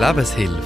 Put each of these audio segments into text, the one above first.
Lebenshilfe.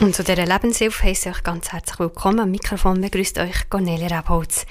Und zu dieser Lebenshilfe heiße ich euch ganz herzlich willkommen. Am Mikrofon begrüßt euch Cornelia Rebholz.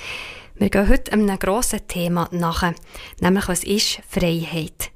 Wir gehen heute einem grossen Thema nach, nämlich was ist Freiheit?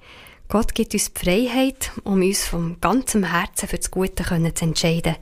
Gott gibt uns die Freiheit, um uns vom ganzem Herzen für das Gute zu entscheiden.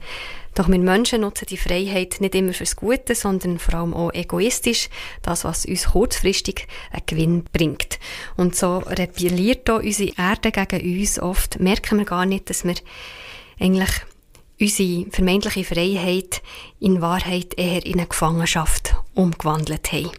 Doch wir Menschen nutzen die Freiheit nicht immer fürs Gute, sondern vor allem auch egoistisch, das, was uns kurzfristig einen Gewinn bringt. Und so rebelliert auch unsere Erde gegen uns. Oft merken wir gar nicht, dass wir eigentlich unsere vermeintliche Freiheit in Wahrheit eher in eine Gefangenschaft umgewandelt haben.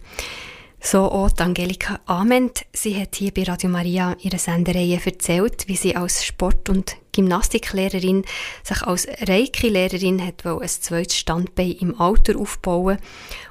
So auch Angelika Ament. Sie hat hier bei Radio Maria ihre Sendereihe erzählt, wie sie als Sport- und Gymnastiklehrerin sich als Reiki-Lehrerin hat ein zweites Standbein im Alter aufbauen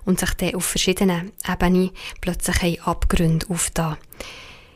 und sich dann auf verschiedenen Ebenen plötzlich Abgründe aufgetan.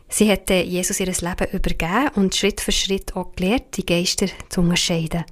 Sie hat Jesus ihr Leben übergeben und Schritt für Schritt auch gelernt, die Geister zu unterscheiden.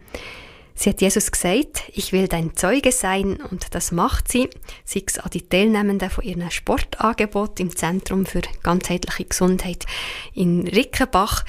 Sie hat Jesus gesagt, ich will dein Zeuge sein und das macht sie, sei es an die Teilnehmenden von ihrem Sportangebot im Zentrum für ganzheitliche Gesundheit in Rickenbach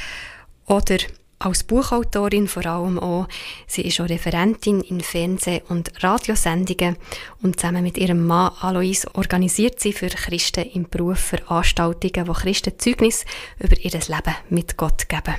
oder als Buchautorin vor allem auch. Sie ist auch Referentin in Fernseh- und Radiosendungen und zusammen mit ihrem Mann Alois organisiert sie für Christen im Beruf Veranstaltungen, wo Christen Zeugnis über ihr Leben mit Gott geben.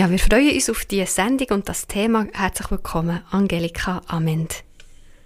Ja, wir freuen uns auf diese Sendung und das Thema. Herzlich willkommen, Angelika Amend.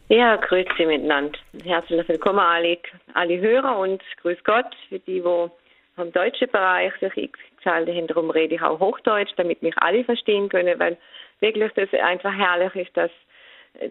Ja, grüß Sie miteinander. Herzlich willkommen alle, alle Hörer und grüß Gott für die, die vom deutschen Bereich sich eingeschaltet haben. Darum rede ich auch Hochdeutsch, damit mich alle verstehen können, weil wirklich das einfach herrlich ist, dass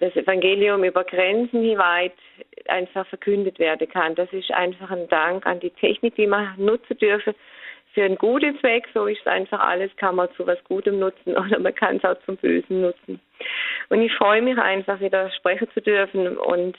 das Evangelium über Grenzen hinweit einfach verkündet werden kann. Das ist einfach ein Dank an die Technik, die wir nutzen dürfen für einen guten Zweck, so ist einfach alles, kann man zu was Gutem nutzen oder man kann es auch zum Bösen nutzen. Und ich freue mich einfach, wieder sprechen zu dürfen und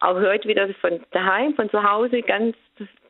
auch heute wieder von daheim, von zu Hause, ganz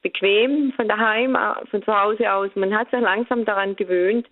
bequem von daheim, äh, von zu Hause aus. Man hat sich langsam daran gewöhnt,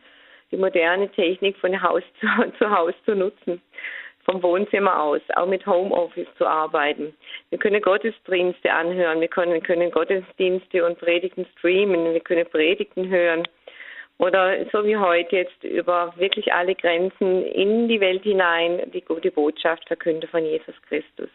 die moderne Technik von Haus zu, zu Haus zu nutzen vom Wohnzimmer aus, auch mit Homeoffice zu arbeiten. Wir können Gottesdienste anhören, wir können, können Gottesdienste und Predigten streamen, wir können Predigten hören. Oder so wie heute jetzt über wirklich alle Grenzen in die Welt hinein die gute Botschaft verkünden von Jesus Christus.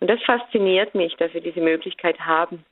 Und das fasziniert mich, dass wir diese Möglichkeit haben,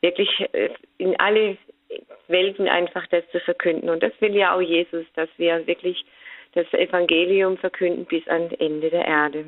wirklich äh, in alle Welten einfach das zu verkünden. Und das will ja auch Jesus, dass wir wirklich das Evangelium verkünden bis ans Ende der Erde.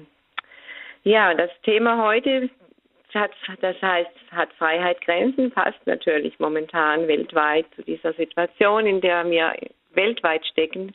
Ja, das Thema heute hat, das heißt, hat Freiheit Grenzen, passt natürlich momentan weltweit zu dieser Situation, in der wir weltweit stecken.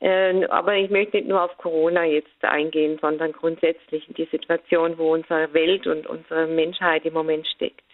Ähm, aber ich möchte nicht nur auf Corona jetzt eingehen, sondern grundsätzlich in die Situation, wo unsere Welt und unsere Menschheit im Moment steckt.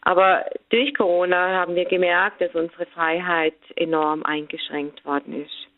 Aber durch Corona haben wir gemerkt, dass unsere Freiheit enorm eingeschränkt worden ist.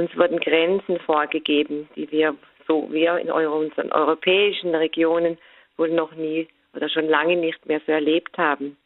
Uns wurden Grenzen vorgegeben, die wir so wir in unseren europäischen Regionen wohl noch nie oder schon lange nicht mehr so erlebt haben.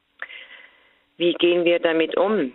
Wie gehen wir damit um?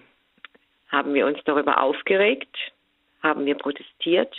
Haben wir uns darüber aufgeregt? Haben wir protestiert?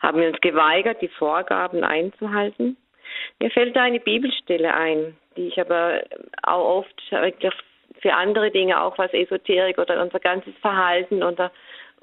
Haben wir uns geweigert, die Vorgaben einzuhalten? Mir fällt da eine Bibelstelle ein, die ich aber auch oft für andere Dinge, auch was Esoterik oder unser ganzes Verhalten oder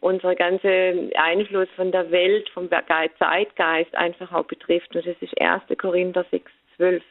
unser ganzer Einfluss von der Welt, vom Zeitgeist einfach auch betrifft. Und das ist 1. Korinther 6, 12.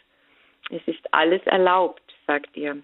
Es ist alles erlaubt, sagt ihr.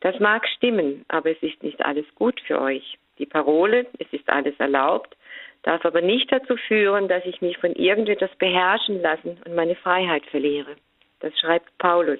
Das mag stimmen, aber es ist nicht alles gut für euch. Die Parole, es ist alles erlaubt, darf aber nicht dazu führen, dass ich mich von irgendetwas beherrschen lassen und meine Freiheit verliere. Das schreibt Paulus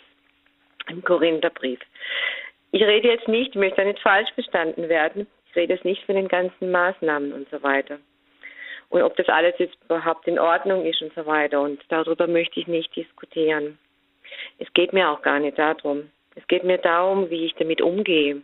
im Korintherbrief. Ich rede jetzt nicht, ich möchte nicht falsch verstanden werden, ich rede nicht von den ganzen Maßnahmen und so weiter. Und ob das alles jetzt überhaupt in Ordnung ist und so weiter. Und darüber möchte ich nicht diskutieren. Es geht mir auch gar nicht darum. Es geht mir darum, wie ich damit umgehe.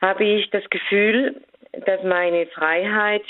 Habe ich das Gefühl, dass meine Freiheit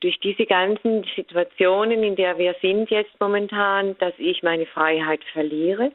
durch diese ganzen Situationen, in der wir sind jetzt momentan, dass ich meine Freiheit verliere?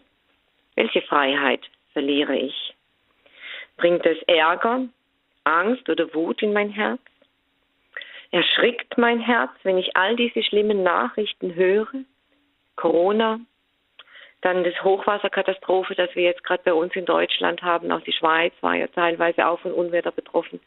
Welche Freiheit verliere ich? Bringt es Ärger? Angst oder Wut in mein Herz? Erschrickt mein Herz, wenn ich all diese schlimmen Nachrichten höre? Corona, dann das Hochwasserkatastrophe, das wir jetzt gerade bei uns in Deutschland haben. Auch die Schweiz war ja teilweise auch von Unwetter betroffen.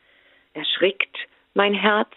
erschrickt mein Herz?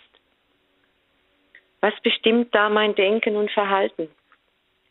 Was bestimmt da mein Denken und Verhalten?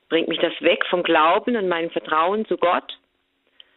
Bringt mich das weg vom Glauben und meinem Vertrauen zu Gott?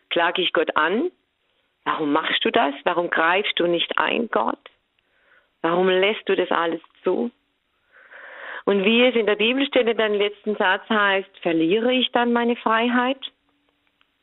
Klage ich Gott an? Warum machst du das? Warum greifst du nicht ein, Gott? Warum lässt du das alles zu? Und wie es in der Bibelstelle dann letzten Satz heißt, verliere ich dann meine Freiheit,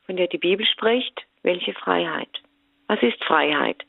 von der die Bibel spricht? Welche Freiheit? Was ist Freiheit?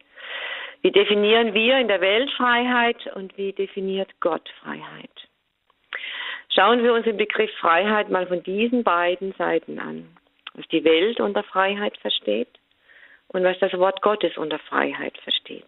Wie definieren wir in der Welt Freiheit und wie definiert Gott Freiheit? Schauen wir uns den Begriff Freiheit mal von diesen beiden Seiten an. Was die Welt unter Freiheit versteht und was das Wort Gottes unter Freiheit versteht.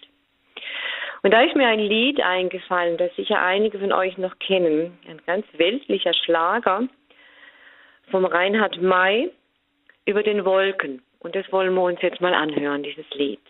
Und da ist mir ein Lied eingefallen, das sicher einige von euch noch kennen. Ein ganz weltlicher Schlager vom Reinhard May über den Wolken. Und das wollen wir uns jetzt mal anhören, dieses Lied.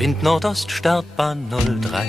Wind Nordost, Startbahn 03.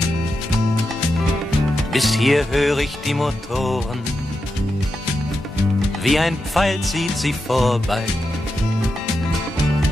Bis hier höre ich die Motoren. Wie ein Pfeil zieht sie vorbei.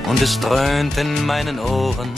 Und es dröhnt in meinen Ohren.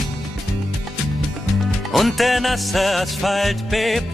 Und der nasse Asphalt bebt.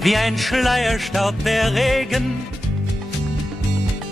Wie ein Schleierstaub der Regen.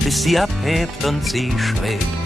Bis sie abhebt und sie schwebt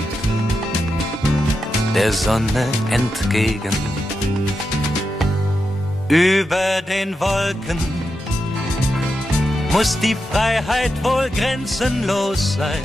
der Sonne entgegen. Über den Wolken muss die Freiheit wohl grenzenlos sein.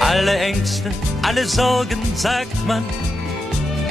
Alle Ängste, alle Sorgen, sagt man,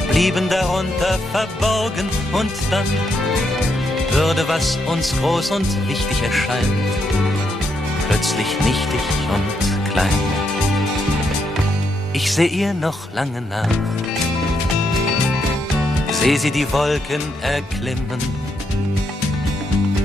blieben darunter verborgen und dann würde, was uns groß und wichtig erscheint, plötzlich nichtig und klein ich seh ihr noch lange nach. Seh sie die Wolken erklimmen,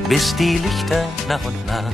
bis die Lichter nach und nach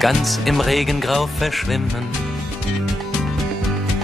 ganz im Regengrau verschwimmen.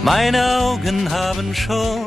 Meine Augen haben schon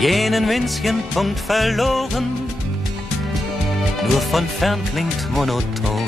jenen winzigen Punkt verloren, nur von fern klingt monoton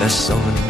das Summen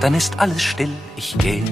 dann ist alles still, ich geh.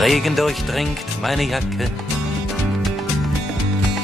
Regen durchdringt meine Jacke,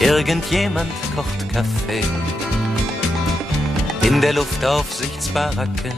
irgendjemand kocht Kaffee. In der Luftaufsichtsbaracke,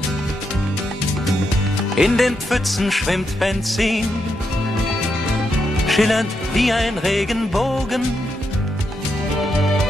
in den Pfützen schwimmt Benzin, schillernd wie ein Regenbogen.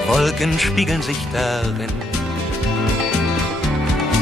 Wolken spiegeln sich darin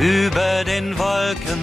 über den Wolken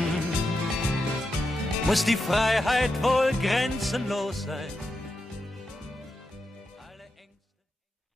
muss die Freiheit wohl grenzenlos sein.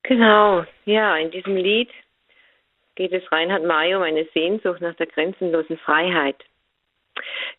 Genau, ja, in diesem Lied geht es Reinhard May um eine Sehnsucht nach der grenzenlosen Freiheit.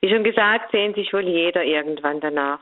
Wie schon gesagt, sehnt sich wohl jeder irgendwann danach.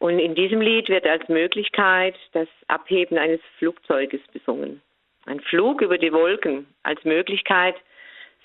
Und in diesem Lied wird als Möglichkeit das Abheben eines Flugzeuges besungen. Ein Flug über die Wolken als Möglichkeit,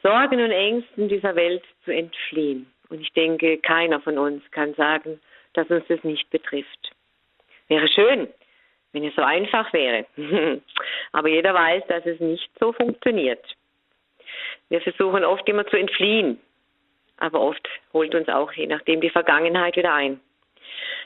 Sorgen und Ängsten dieser Welt zu entfliehen. Und ich denke, keiner von uns kann sagen, dass uns das nicht betrifft. Wäre schön, wenn es so einfach wäre. Aber jeder weiß, dass es nicht so funktioniert. Wir versuchen oft immer zu entfliehen, aber oft holt uns auch je nachdem die Vergangenheit wieder ein.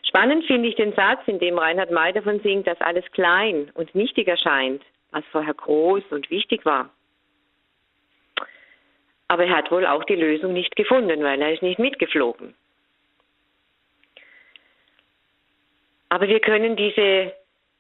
Spannend finde ich den Satz, in dem Reinhard May davon singt, dass alles klein und nichtig erscheint, was vorher groß und wichtig war. Aber er hat wohl auch die Lösung nicht gefunden, weil er ist nicht mitgeflogen. Aber wir können diese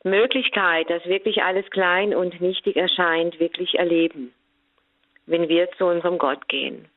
Möglichkeit, dass wirklich alles klein und nichtig erscheint, wirklich erleben, wenn wir zu unserem Gott gehen,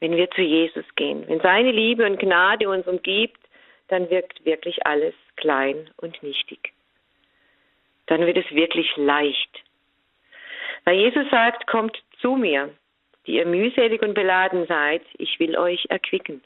wenn wir zu Jesus gehen. Wenn seine Liebe und Gnade uns umgibt, dann wirkt wirklich alles klein und nichtig. Dann wird es wirklich leicht. Weil Jesus sagt, kommt zu mir, die ihr mühselig und beladen seid, ich will euch erquicken.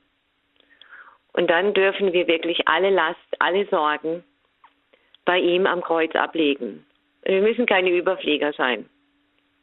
Und dann dürfen wir wirklich alle Last, alle Sorgen bei ihm am Kreuz ablegen. Wir müssen keine Überflieger sein.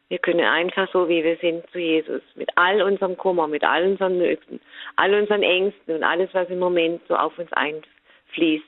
Wir können einfach so, wie wir sind, zu Jesus, mit all unserem Kummer, mit all unseren Nöten, all unseren Ängsten und alles, was im Moment so auf uns einfließt,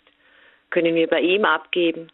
können wir bei ihm abgeben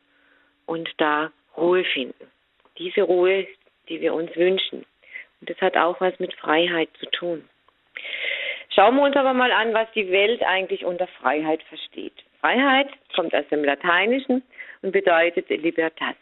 und da Ruhe finden. Diese Ruhe, die wir uns wünschen. Und das hat auch was mit Freiheit zu tun. Schauen wir uns aber mal an, was die Welt eigentlich unter Freiheit versteht. Freiheit kommt aus dem Lateinischen und bedeutet Libertas.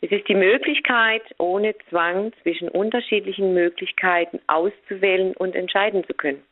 Es ist die Möglichkeit, ohne Zwang zwischen unterschiedlichen Möglichkeiten auszuwählen und entscheiden zu können.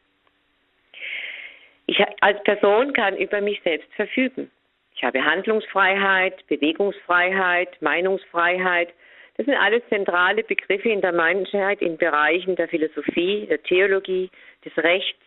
Ich als Person kann über mich selbst verfügen. Ich habe Handlungsfreiheit, Bewegungsfreiheit, Meinungsfreiheit, das sind alles zentrale Begriffe in der Menschheit in Bereichen der Philosophie, der Theologie, des Rechts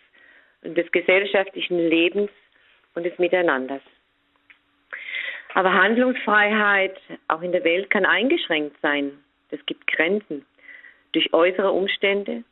und des gesellschaftlichen Lebens und des Miteinanders. Aber Handlungsfreiheit auch in der Welt kann eingeschränkt sein. Es gibt Grenzen durch äußere Umstände,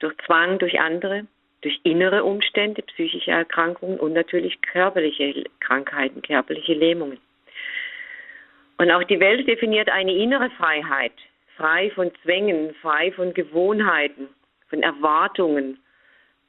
durch Zwang durch andere, durch innere Umstände, psychische Erkrankungen und natürlich körperliche Krankheiten, körperliche Lähmungen. Und auch die Welt definiert eine innere Freiheit, frei von Zwängen, frei von Gewohnheiten, von Erwartungen,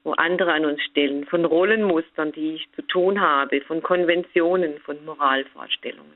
wo andere an uns stellen, von Rollenmustern, die ich zu tun habe, von Konventionen, von Moralvorstellungen.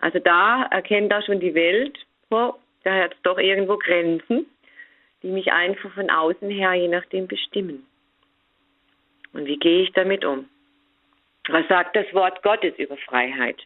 Also da erkennt da schon die Welt, oh, da hat es doch irgendwo Grenzen, die mich einfach von außen her je nachdem bestimmen. Und wie gehe ich damit um? Was sagt das Wort Gottes über Freiheit?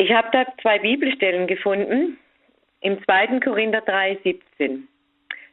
Ich habe da zwei Bibelstellen gefunden. Im 2. Korinther 3,17.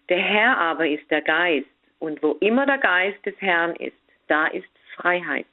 Der Herr aber ist der Geist, und wo immer der Geist des Herrn ist, da ist Freiheit.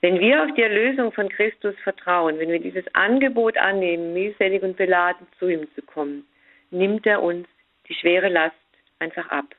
Wenn wir auf die Erlösung von Christus vertrauen, wenn wir dieses Angebot annehmen, mühselig und beladen zu ihm zu kommen, nimmt er uns die schwere Last einfach ab.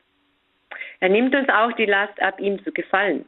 Er nimmt uns auch die Last ab, ihm zu gefallen,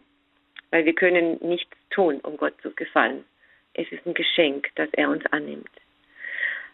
weil wir können nichts tun, um Gott zu gefallen. Es ist ein Geschenk, das er uns annimmt.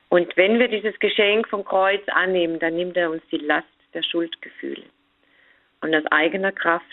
Und wenn wir dieses Geschenk vom Kreuz annehmen, dann nimmt er uns die Last der Schuldgefühle. Und aus eigener Kraft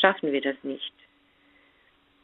schaffen wir das nicht.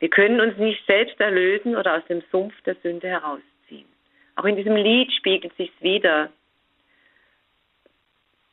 Wir können uns nicht selbst erlösen oder aus dem Sumpf der Sünde herausziehen. Auch in diesem Lied spiegelt sich wieder.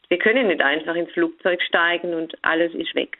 Wir können nicht einfach ins Flugzeug steigen und alles ist weg.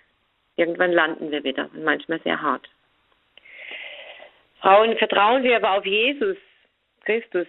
Irgendwann landen wir wieder und manchmal sehr hart. Frauen, vertrauen wir aber auf Jesus Christus,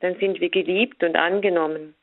dann sind wir geliebt und angenommen.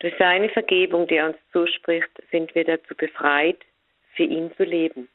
Durch seine Vergebung, die er uns zuspricht, sind wir dazu befreit, für ihn zu leben.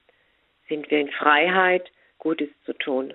Sind wir in Freiheit, Gutes zu tun.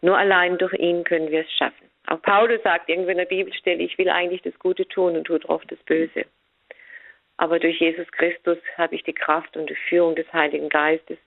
Nur allein durch ihn können wir es schaffen. Auch Paulus sagt irgendwo in der Bibelstelle, ich will eigentlich das Gute tun und tue oft das Böse. Aber durch Jesus Christus habe ich die Kraft und die Führung des Heiligen Geistes,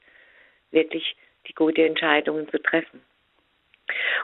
wirklich die gute Entscheidungen zu treffen.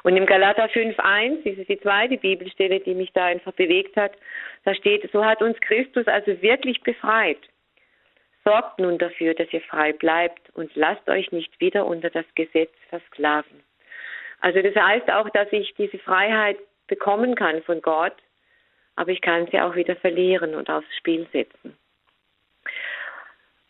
Und im Galater 5.1, das ist die zweite Bibelstelle, die mich da einfach bewegt hat, da steht, so hat uns Christus also wirklich befreit. Sorgt nun dafür, dass ihr frei bleibt und lasst euch nicht wieder unter das Gesetz versklaven. Also das heißt auch, dass ich diese Freiheit bekommen kann von Gott, aber ich kann sie auch wieder verlieren und aufs Spiel setzen.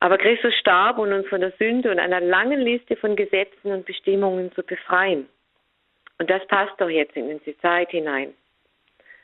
Aber Christus starb, um uns von der Sünde und einer langen Liste von Gesetzen und Bestimmungen zu befreien. Und das passt doch jetzt in die Zeit hinein.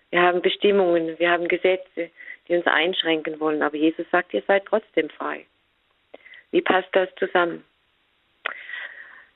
Wir haben Bestimmungen, wir haben Gesetze, die uns einschränken wollen, aber Jesus sagt, ihr seid trotzdem frei. Wie passt das zusammen?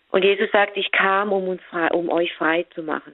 Und Jesus sagt, ich kam, um, uns frei, um euch frei zu machen.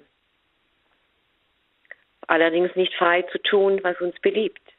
Allerdings nicht frei zu tun, was uns beliebt.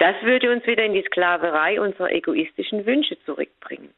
Das würde uns wieder in die Sklaverei unserer egoistischen Wünsche zurückbringen.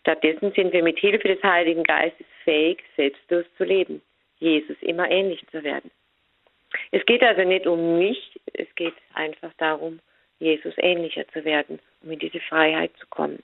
Stattdessen sind wir mit Hilfe des Heiligen Geistes fähig, selbstlos zu leben, Jesus immer ähnlich zu werden. Es geht also nicht um mich, es geht einfach darum, Jesus ähnlicher zu werden, um in diese Freiheit zu kommen.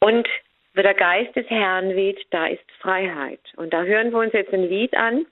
Und wo der Geist des Herrn weht, da ist Freiheit. Und da hören wir uns jetzt ein Lied an.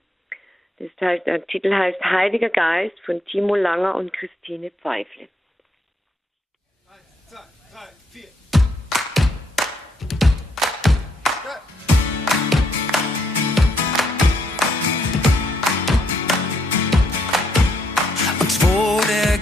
Das heißt, der Titel heißt Heiliger Geist von Timo Langer und Christine Pfeifle.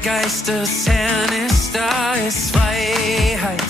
Geist des Herrn ist, da ist Freiheit,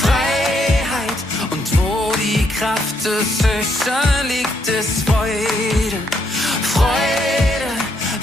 Freiheit. Und wo die Kraft des Höchsten liegt, ist Freude.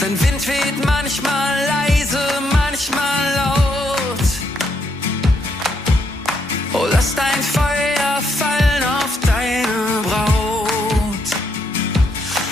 Denn Wind weht manchmal leise, manchmal laut. Oh, lass dein Feuer fallen auf deine Braut.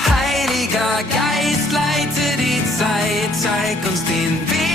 Heiliger Geist, leite die Zeit, zeig uns den Weg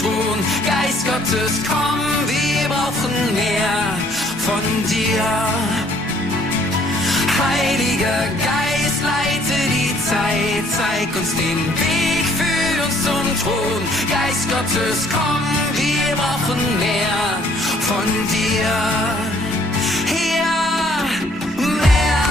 tun. Geist Gottes, komm, wir brauchen mehr von dir. Heiliger Geist, Zeit, zeig uns den Weg, führ uns zum Thron. Geist Gottes, komm, wir brauchen mehr von dir. Hier, mehr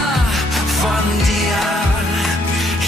von dir.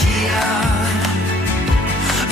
Hier,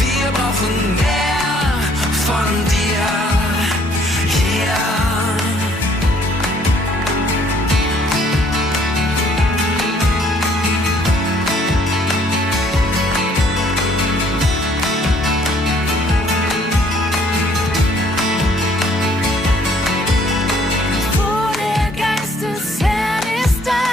wir brauchen mehr von dir.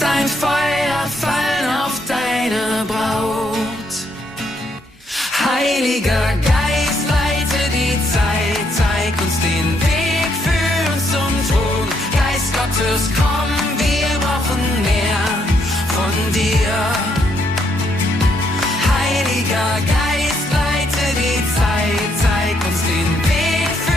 Oh, lass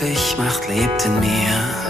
Möglich macht, lebt in mir.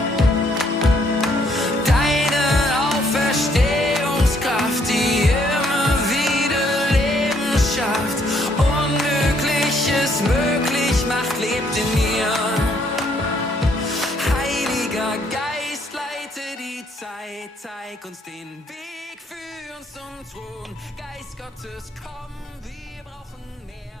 Zeig uns den Weg, für uns zum Thron. Geist Gottes, komm, wir brauchen mehr.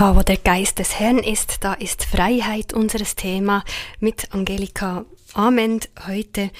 Da, wo der Geist des Herrn ist, da ist Freiheit unseres Thema mit Angelika Amend heute.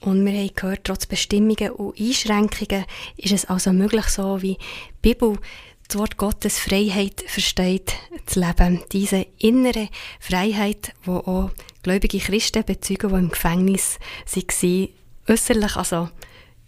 Und wir haben gehört, trotz Bestimmungen und Einschränkungen ist es also möglich, so wie die Bibel das Wort Gottes Freiheit versteht, zu leben. Diese innere Freiheit, wo auch gläubige Christen bezeugen, die im Gefängnis waren, äußerlich, also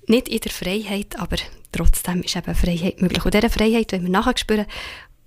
nicht in der Freiheit, aber trotzdem ist eben Freiheit möglich. Und diese Freiheit wenn wir nachher spüren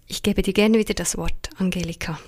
ich gebe dir gerne wieder das Wort, Angelika.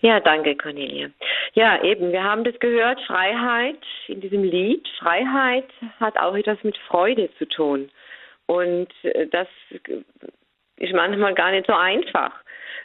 Ja, danke, Cornelia. Ja, eben, wir haben das gehört, Freiheit, in diesem Lied, Freiheit, hat auch etwas mit Freude zu tun. Und äh, das ist manchmal gar nicht so einfach,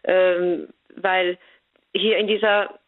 ähm, weil hier in dieser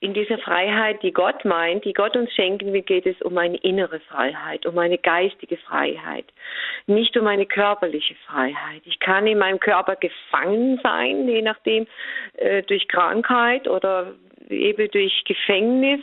in dieser Freiheit, die Gott meint, die Gott uns schenken will, geht es um eine innere Freiheit, um eine geistige Freiheit, nicht um eine körperliche Freiheit. Ich kann in meinem Körper gefangen sein, je nachdem, äh, durch Krankheit oder eben durch Gefängnis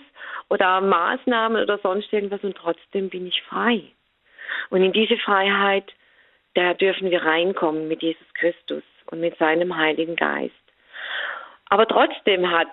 oder Maßnahmen oder sonst irgendwas und trotzdem bin ich frei. Und in diese Freiheit, da dürfen wir reinkommen mit Jesus Christus und mit seinem Heiligen Geist. Aber trotzdem hat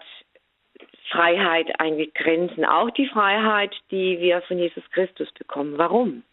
Freiheit einige Grenzen, auch die Freiheit, die wir von Jesus Christus bekommen. Warum?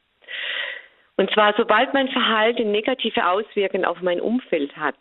Und zwar, sobald mein Verhalten negative Auswirkungen auf mein Umfeld hat,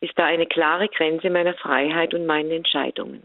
ist da eine klare Grenze meiner Freiheit und meinen Entscheidungen.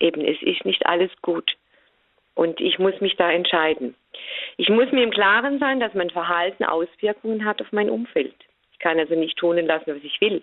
Eben, es ist nicht alles gut. Und ich muss mich da entscheiden. Ich muss mir im Klaren sein, dass mein Verhalten Auswirkungen hat auf mein Umfeld. Ich kann also nicht tun lassen, was ich will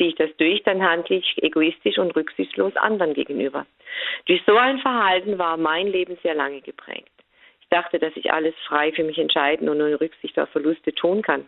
ziehe ich das durch, dann handle ich egoistisch und rücksichtslos anderen gegenüber. Durch so ein Verhalten war mein Leben sehr lange geprägt. Ich dachte, dass ich alles frei für mich entscheiden und ohne Rücksicht auf Verluste tun kann.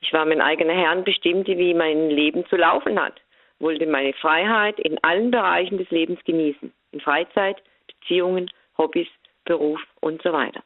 Ich war mein eigener Herr und bestimmte, wie mein Leben zu laufen hat, wollte meine Freiheit in allen Bereichen des Lebens genießen, in Freizeit, Beziehungen, Hobbys, Beruf und so weiter.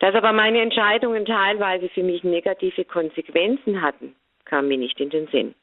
Dass aber meine Entscheidungen teilweise für mich negative Konsequenzen hatten, kam mir nicht in den Sinn.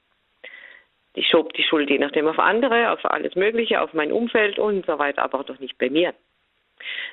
Ich schob die Schuld je nachdem auf andere, auf alles Mögliche, auf mein Umfeld und so weiter, aber doch nicht bei mir.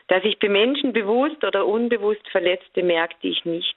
Dass ich bei Menschen bewusst oder unbewusst verletzte, merkte ich nicht.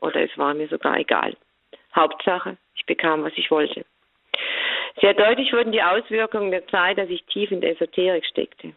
Oder es war mir sogar egal. Hauptsache, ich bekam, was ich wollte. Sehr deutlich wurden die Auswirkungen der Zeit, dass ich tief in der Esoterik steckte.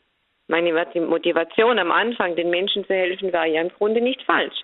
Meine Motivation am Anfang, den Menschen zu helfen, war ja im Grunde nicht falsch.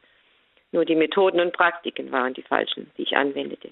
Nur die Methoden und Praktiken waren die falschen, die ich anwendete.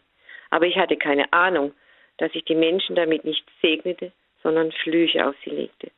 Aber ich hatte keine Ahnung, dass ich die Menschen damit nicht segnete, sondern Flüche auf sie legte.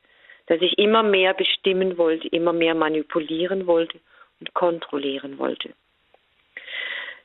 Dass ich immer mehr bestimmen wollte, immer mehr manipulieren wollte und kontrollieren wollte.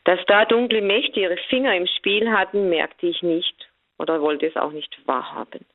Dass da dunkle Mächte ihre Finger im Spiel hatten, merkte ich nicht oder wollte es auch nicht wahrhaben.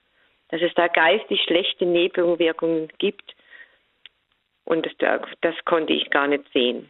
Dass es da geistig schlechte Nebenwirkungen gibt und das, das konnte ich gar nicht sehen.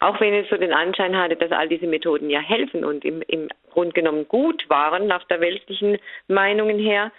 Auch wenn es so den Anschein hatte, dass all diese Methoden ja helfen und im, im Grund genommen gut waren, nach der weltlichen Meinungen her,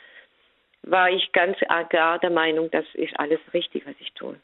war ich ganz gar der Meinung, das ist alles richtig, was ich tue.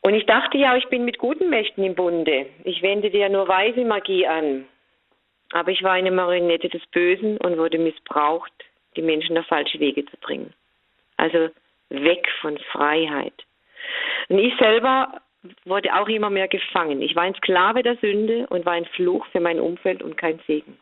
Und ich dachte ja, ich bin mit guten Mächten im Bunde. Ich wendete ja nur weise Magie an. Aber ich war eine Marionette des Bösen und wurde missbraucht, die Menschen auf falsche Wege zu bringen. Also weg von Freiheit. Und ich selber wurde auch immer mehr gefangen. Ich war ein Sklave der Sünde und war ein Fluch für mein Umfeld und kein Segen.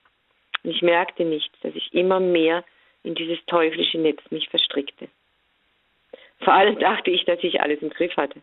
Und ich merkte nicht, dass ich immer mehr in dieses teuflische Netz mich verstrickte. Vor allem dachte ich, dass ich alles im Griff hatte,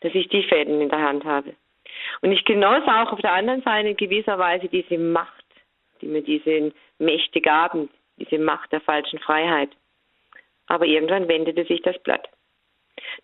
dass ich die Fäden in der Hand habe. Und ich genoss auch auf der anderen Seite in gewisser Weise diese Macht, die mir diese Mächte gaben, diese Macht der falschen Freiheit. Aber irgendwann wendete sich das Blatt.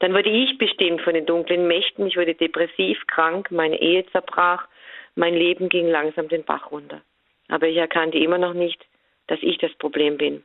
Dann wurde ich bestimmt von den dunklen Mächten, ich wurde depressiv, krank, meine Ehe zerbrach, mein Leben ging langsam den Bach runter. Aber ich erkannte immer noch nicht, dass ich das Problem bin.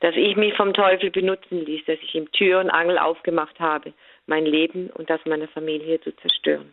Dass ich mich vom Teufel benutzen ließ, dass ich ihm Tür und Angel aufgemacht habe, mein Leben und das meiner Familie zu zerstören.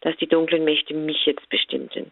Dass die dunklen Mächte mich jetzt bestimmten.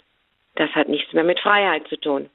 Das hat nichts mehr mit Freiheit zu tun.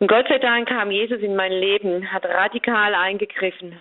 Und Gott sei Dank kam Jesus in mein Leben, hat radikal eingegriffen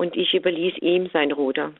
und ich überließ ihm sein Ruder,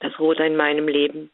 das Ruder in meinem Leben.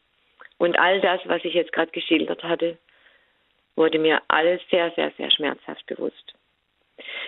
Und all das, was ich jetzt gerade geschildert hatte, wurde mir alles sehr, sehr, sehr schmerzhaft bewusst.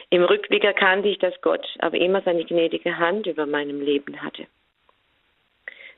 Im Rückblick erkannte ich, dass Gott aber immer seine gnädige Hand über meinem Leben hatte,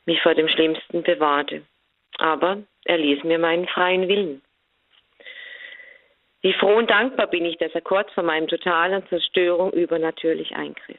mich vor dem Schlimmsten bewahrte, aber er ließ mir meinen freien Willen. Wie froh und dankbar bin ich, dass er kurz vor meinem totalen Zerstörung übernatürlich eingriff.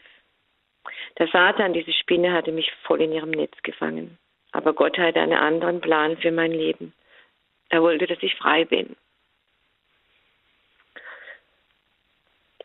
Der Satan, diese Spinne, hatte mich voll in ihrem Netz gefangen. Aber Gott hatte einen anderen Plan für mein Leben. Er wollte, dass ich frei bin.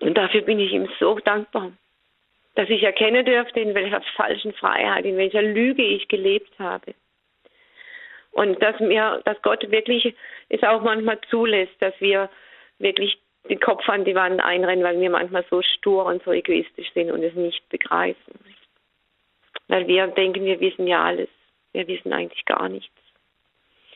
Und dafür bin ich ihm so dankbar, dass ich erkennen durfte, in welcher falschen Freiheit, in welcher Lüge ich gelebt habe. Und dass mir, dass Gott wirklich es auch manchmal zulässt, dass wir wirklich den Kopf an die Wand einrennen, weil wir manchmal so stur und so egoistisch sind und es nicht begreifen. Weil wir denken, wir wissen ja alles. Wir wissen eigentlich gar nichts.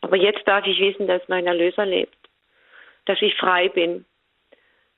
Aber jetzt darf ich wissen, dass mein Erlöser lebt, dass ich frei bin,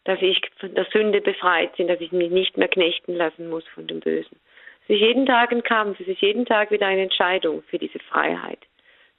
dass ich von der Sünde befreit bin, dass ich mich nicht mehr knechten lassen muss von dem Bösen. Es ist jeden Tag ein Kampf, es ist jeden Tag wieder eine Entscheidung für diese Freiheit.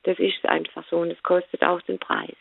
Das ist einfach so und es kostet auch den Preis.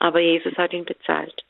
Aber Jesus hat ihn bezahlt.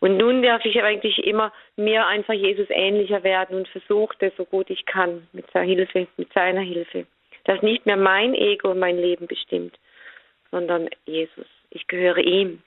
Und nun darf ich eigentlich immer mehr einfach Jesus ähnlicher werden und versuche das so gut ich kann mit seiner Hilfe, mit seiner Hilfe. Dass nicht mehr mein Ego mein Leben bestimmt, sondern Jesus. Ich gehöre ihm.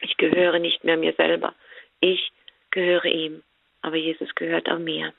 Ich gehöre nicht mehr mir selber. Ich gehöre ihm. Aber Jesus gehört auch mir.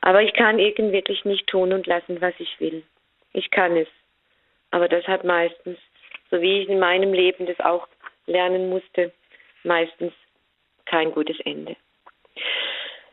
Aber ich kann eben wirklich nicht tun und lassen, was ich will. Ich kann es. Aber das hat meistens, so wie ich in meinem Leben das auch lernen musste, meistens kein gutes Ende.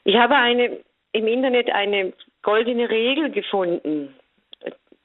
Ich habe eine, im Internet eine goldene Regel gefunden.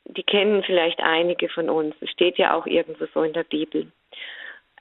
Die kennen vielleicht einige von uns. Es steht ja auch irgendwo so in der Bibel.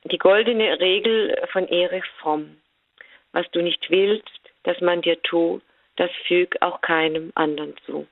Die goldene Regel von Erich Fromm. Was du nicht willst, dass man dir tut, das füg auch keinem anderen zu.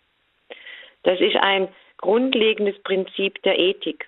Das ist ein grundlegendes Prinzip der Ethik.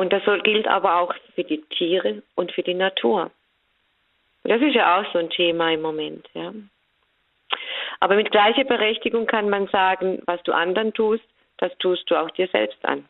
Und das gilt aber auch für die Tiere und für die Natur. Das ist ja auch so ein Thema im Moment. Ja. Aber mit gleicher Berechtigung kann man sagen, was du anderen tust, das tust du auch dir selbst an.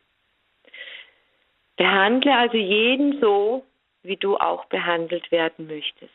Behandle also jeden so, wie du auch behandelt werden möchtest.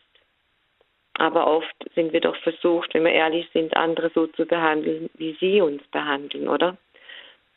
Aber oft sind wir doch versucht, wenn wir ehrlich sind, andere so zu behandeln, wie sie uns behandeln, oder?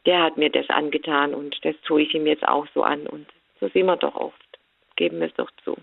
Der hat mir das angetan und das tue ich ihm jetzt auch so an. Und so sind wir doch oft. Geben wir es doch zu.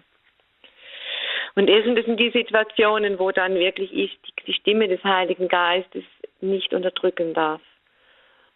Und das sind die Situationen, wo dann wirklich ich die Stimme des Heiligen Geistes nicht unterdrücken darf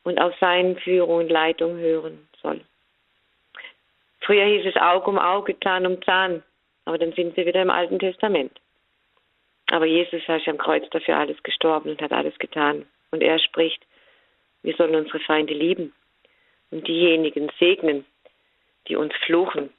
und auf seine Führung und Leitung hören soll. Früher hieß es Auge um Auge, Zahn um Zahn, aber dann sind wir wieder im Alten Testament. Aber Jesus ist am Kreuz dafür alles gestorben und hat alles getan. Und er spricht, wir sollen unsere Feinde lieben und diejenigen segnen, die uns fluchen.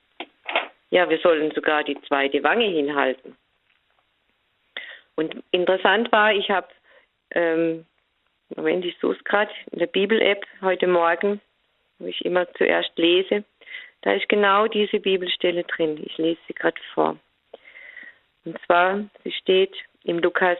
Ja, wir sollen sogar die zweite Wange hinhalten. Und interessant war, ich habe, ähm, Moment, ich suche es gerade, in der Bibel-App heute Morgen, wo ich immer zuerst lese, da ist genau diese Bibelstelle drin. Ich lese sie gerade vor. Und zwar, sie steht im Lukas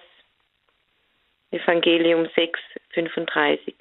Evangelium 6, 35.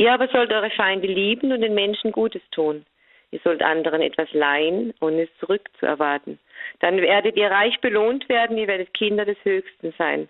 Ihr aber sollt eure Feinde lieben und den Menschen Gutes tun. Ihr sollt anderen etwas leihen, ohne es zurückzuerwarten. Dann werdet ihr reich belohnt werden, ihr werdet Kinder des Höchsten sein.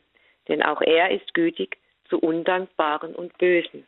Denn auch er ist gütig zu Undankbaren und Bösen.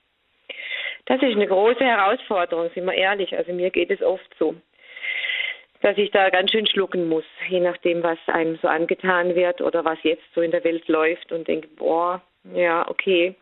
Das ist eine große Herausforderung, sind wir ehrlich. Also mir geht es oft so dass ich da ganz schön schlucken muss, je nachdem, was einem so angetan wird oder was jetzt so in der Welt läuft und denke, boah, ja, okay.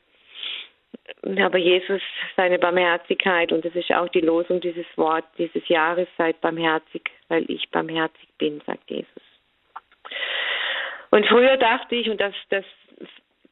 Aber Jesus, seine Barmherzigkeit, und das ist auch die Losung dieses Wort, dieses Jahres, seid barmherzig, weil ich barmherzig bin, sagt Jesus. Und früher dachte ich, und das, das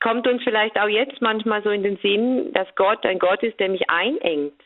kommt uns vielleicht auch jetzt manchmal so in den Sinn, dass Gott ein Gott ist, der mich einengt,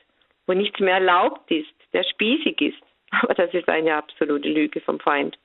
wo nichts mehr erlaubt ist, der spießig ist. Aber das ist eine absolute Lüge vom Feind.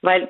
Weil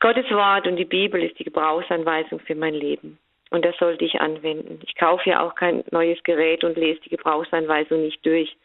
Gottes Wort und die Bibel ist die Gebrauchsanweisung für mein Leben. Und das sollte ich anwenden. Ich kaufe ja auch kein neues Gerät und lese die Gebrauchsanweisung nicht durch.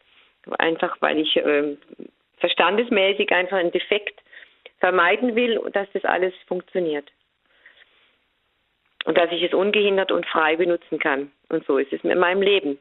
Einfach weil ich äh, verstandesmäßig einfach einen Defekt vermeiden will, dass das alles funktioniert. Und dass ich es ungehindert und frei benutzen kann. Und so ist es mit meinem Leben.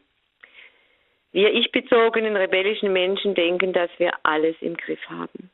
Wir ich-bezogenen rebellischen Menschen denken, dass wir alles im Griff haben.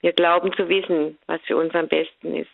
Wir glauben zu wissen, was für uns am besten ist.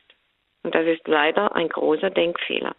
Und das ist leider ein großer Denkfehler.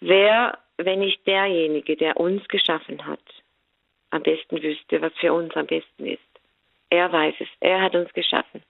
Wer, wenn nicht derjenige, der uns geschaffen hat, am besten wüsste, was für uns am besten ist? Er weiß es. Er hat uns geschaffen.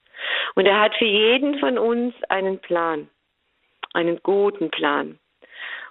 Und er hat für jeden von uns einen Plan. Einen guten Plan.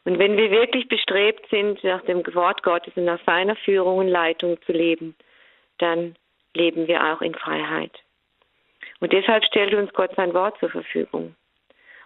Und wenn wir wirklich bestrebt sind, nach dem Wort Gottes und nach seiner Führung und Leitung zu leben, dann leben wir auch in Freiheit. Und deshalb stellt uns Gott sein Wort zur Verfügung.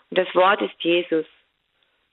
Und das Wort ist Jesus.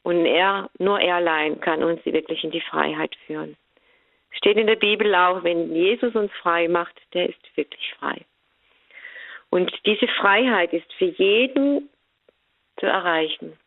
Und er, nur er allein kann uns wirklich in die Freiheit führen. Steht in der Bibel auch, wenn Jesus uns frei macht, der ist wirklich frei. Und diese Freiheit ist für jeden zu erreichen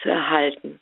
zu erhalten.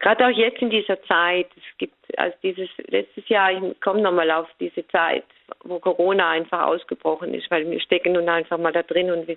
Gerade auch jetzt in dieser Zeit, es gibt also dieses letztes Jahr, ich komme nochmal auf diese Zeit, wo Corona einfach ausgebrochen ist, weil wir stecken nun einfach mal da drin und wir,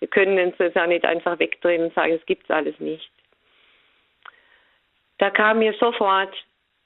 wir können uns das auch nicht einfach wegdrehen und sagen, es gibt alles nicht. Da kam mir sofort,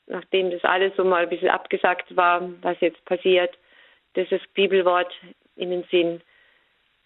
nachdem das alles so mal ein bisschen abgesagt war, was jetzt passiert, dieses Bibelwort in den Sinn.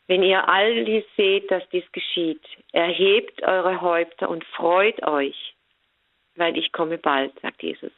Wenn ihr all dies seht, dass dies geschieht, erhebt eure Häupter und freut euch, weil ich komme bald, sagt Jesus.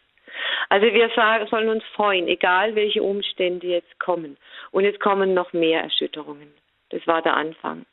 Also wir sollen uns freuen, egal welche Umstände jetzt kommen. Und es kommen noch mehr Erschütterungen. Das war der Anfang.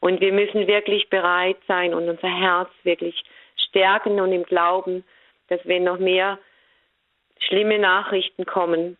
Und wir müssen wirklich bereit sein und unser Herz wirklich stärken und im Glauben, dass wenn noch mehr schlimme Nachrichten kommen,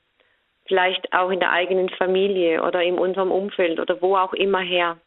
vielleicht auch in der eigenen Familie oder in unserem Umfeld oder wo auch immer her,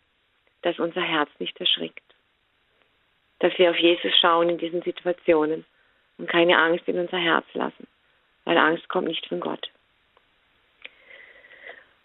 dass unser Herz nicht erschrickt. Dass wir auf Jesus schauen in diesen Situationen und keine Angst in unser Herz lassen, weil Angst kommt nicht von Gott.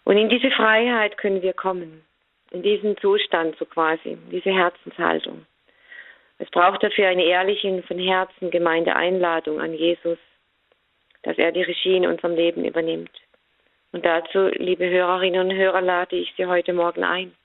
Und in diese Freiheit können wir kommen, in diesen Zustand so quasi, diese Herzenshaltung. Es braucht dafür eine ehrliche von Herzen gemeinte Einladung an Jesus, dass er die Regie in unserem Leben übernimmt. Und dazu, liebe Hörerinnen und Hörer, lade ich Sie heute Morgen ein.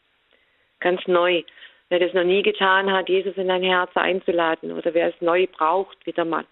Ganz neu. Wer das noch nie getan hat, Jesus in dein Herz einzuladen oder wer es neu braucht, wieder mal.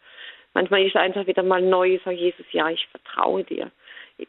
Manchmal ist es einfach wieder mal neu, sag Jesus, ja, ich vertraue dir.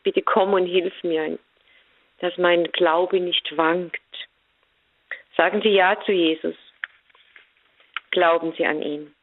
Bitte komm und hilf mir, dass mein Glaube nicht wankt. Sagen Sie Ja zu Jesus. Glauben Sie an ihn.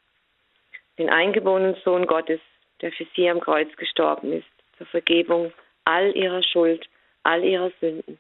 Den eingeborenen Sohn Gottes, der für Sie am Kreuz gestorben ist, zur Vergebung all ihrer Schuld, all ihrer Sünden,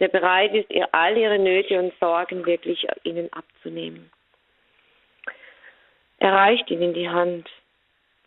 der bereit ist, ihr all ihre Nöte und Sorgen wirklich ihnen abzunehmen. Er reicht ihnen die Hand.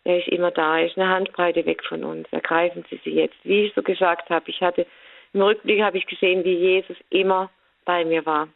Er ist immer da, er ist eine Handbreite weg von uns. Ergreifen Sie sie jetzt. Wie ich so gesagt habe, ich hatte im Rückblick habe ich gesehen, wie Jesus immer bei mir war.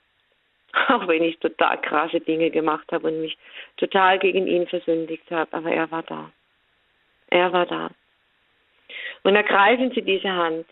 Auch wenn ich total krasse Dinge gemacht habe und mich total gegen ihn versündigt habe, aber er war da. Er war da. Und ergreifen Sie diese Hand.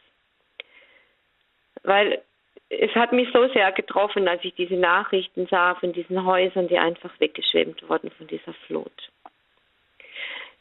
Weil es hat mich so sehr getroffen, als ich diese Nachrichten sah von diesen Häusern, die einfach weggeschwemmt wurden von dieser Flut.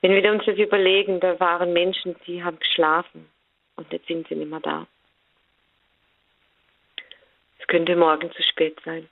Wenn wir uns das überlegen, da waren Menschen, die haben geschlafen und jetzt sind sie nicht mehr da. Es könnte morgen zu spät sein.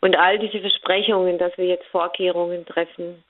Und all diese Versprechungen, dass wir jetzt Vorkehrungen treffen,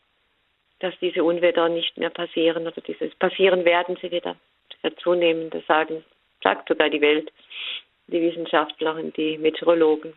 dass diese Unwetter nicht mehr passieren oder dieses passieren werden sie wieder. Das zunehmen, das sagen, sagt sogar die Welt, die Wissenschaftler und die Meteorologen.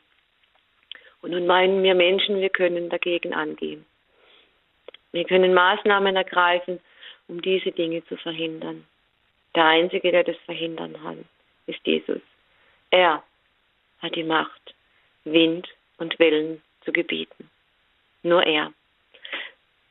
Und nun meinen wir Menschen, wir können dagegen angehen. Wir können Maßnahmen ergreifen, um diese Dinge zu verhindern. Der Einzige, der das verhindern kann, ist Jesus. Er hat die Macht, Wind und Wellen zu gebieten. Nur er.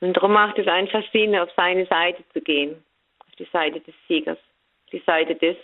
Und darum macht es einfach Sinn, auf seine Seite zu gehen, auf die Seite des Siegers, die Seite des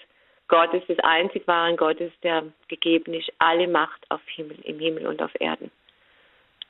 Gottes, des einzig wahren Gottes, der gegeben ist, alle Macht auf Himmel, im Himmel und auf Erden.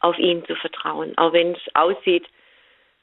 Auf ihn zu vertrauen, auch wenn es aussieht,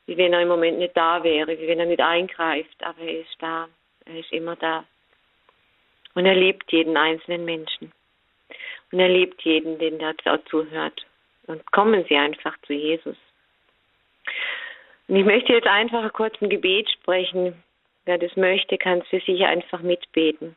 wie wenn er im Moment nicht da wäre, wie wenn er nicht eingreift, aber er ist da, er ist immer da. Und er liebt jeden einzelnen Menschen. Und er liebt jeden, den auch zuhört. Und kommen Sie einfach zu Jesus. Und ich möchte jetzt einfach kurz ein Gebet sprechen. Wer das möchte, kann es für sich einfach mitbeten,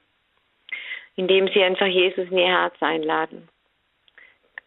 indem Sie einfach Jesus in Ihr Herz einladen.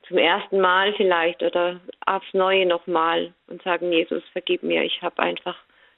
Zum ersten Mal vielleicht oder aufs Neue nochmal und sagen, Jesus, vergib mir, ich habe einfach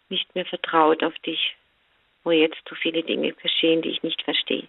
nicht mehr vertraut auf dich, wo jetzt so viele Dinge geschehen, die ich nicht verstehe.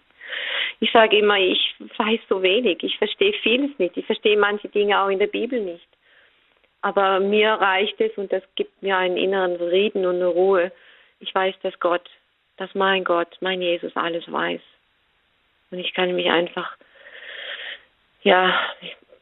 Ich sage immer, ich weiß so wenig, ich verstehe vieles nicht, ich verstehe manche Dinge auch in der Bibel nicht. Aber mir reicht es und das gibt mir einen inneren Frieden und eine Ruhe. Ich weiß, dass Gott, dass mein Gott, mein Jesus alles weiß. Und ich kann mich einfach, ja,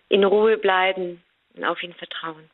in Ruhe bleiben und auf ihn vertrauen.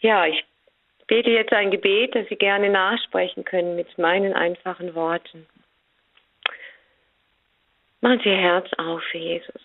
Ja, ich bete jetzt ein Gebet, das Sie gerne nachsprechen können mit meinen einfachen Worten. Machen Sie Ihr Herz auf für Jesus.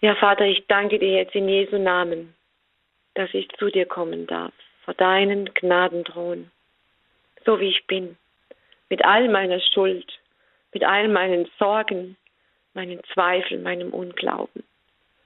Ja, Vater, ich danke dir jetzt in Jesu Namen, dass ich zu dir kommen darf, vor deinen Gnadenthron, so wie ich bin, mit all meiner Schuld, mit all meinen Sorgen, meinen Zweifeln, meinem Unglauben.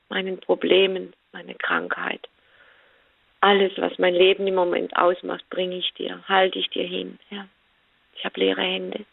meinen Problemen, meine Krankheit. Alles, was mein Leben im Moment ausmacht, bringe ich dir, halte ich dir hin. Ja. Ich habe leere Hände.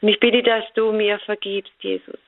Und ich bitte, dass du mir vergibst, Jesus.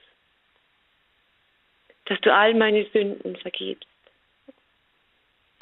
Dass du all meine Sünden vergibst.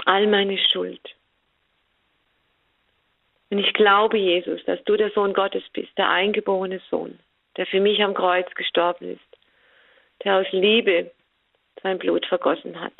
All meine Schuld. Und ich glaube, Jesus, dass du der Sohn Gottes bist, der eingeborene Sohn, der für mich am Kreuz gestorben ist, der aus Liebe sein Blut vergossen hat.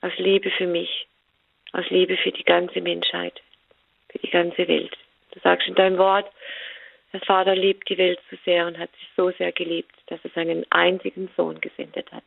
Aus Liebe für mich, aus Liebe für die ganze Menschheit, für die ganze Welt. Du sagst in deinem Wort, der Vater liebt die Welt so sehr und hat sich so sehr geliebt, dass er seinen einzigen Sohn gesendet hat.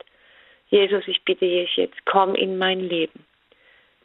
Jesus, ich bitte dich jetzt, komm in mein Leben.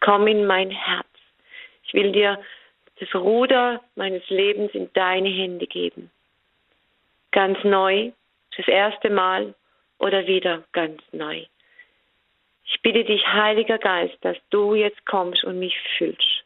Komm in mein Herz. Ich will dir das Ruder meines Lebens in deine Hände geben. Ganz neu, das erste Mal oder wieder ganz neu. Ich bitte dich, Heiliger Geist, dass du jetzt kommst und mich füllst,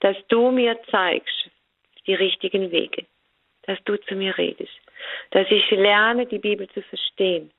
dass du mir zeigst die richtigen Wege, dass du zu mir redest, dass ich lerne, die Bibel zu verstehen,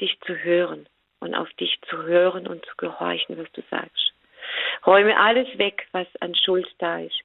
dich zu hören und auf dich zu hören und zu gehorchen, was du sagst. Räume alles weg, was an Schuld da ist.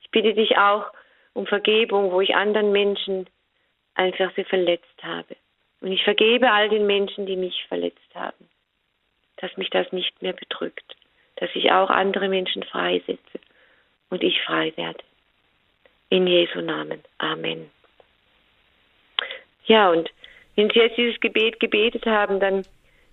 Ich bitte dich auch um Vergebung, wo ich anderen Menschen einfach sie verletzt habe. Und ich vergebe all den Menschen, die mich verletzt haben, dass mich das nicht mehr bedrückt, dass ich auch andere Menschen freisetze und ich frei werde. In Jesu Namen. Amen. Ja, und wenn Sie jetzt dieses Gebet gebetet haben, dann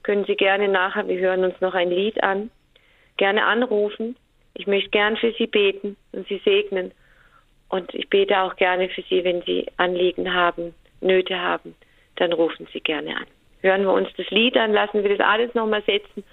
können Sie gerne nachher, wir hören uns noch ein Lied an, gerne anrufen ich möchte gern für Sie beten und Sie segnen. Und ich bete auch gerne für Sie, wenn Sie Anliegen haben, Nöte haben, dann rufen Sie gerne an. Hören wir uns das Lied an, lassen wir das alles nochmal setzen.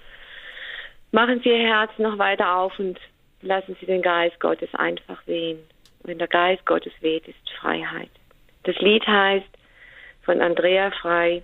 Machen Sie Ihr Herz noch weiter auf und lassen Sie den Geist Gottes einfach wehen. Wenn der Geist Gottes weht, ist Freiheit. Das Lied heißt von Andrea Frei,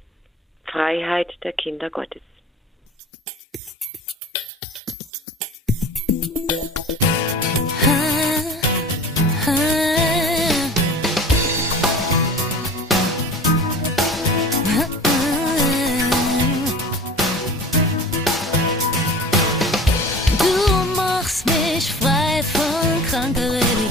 Freiheit der Kinder Gottes.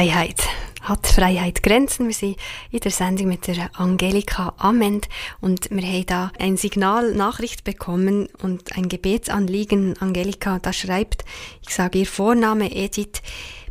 Freiheit. Hat Freiheit Grenzen? Wir sind in der Sendung mit der Angelika Amend und wir haben da ein Signal, Nachricht bekommen und ein Gebetsanliegen. Angelika da schreibt, ich sage ihr Vorname Edith,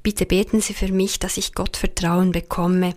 bitte beten Sie für mich, dass ich Gott Vertrauen bekomme.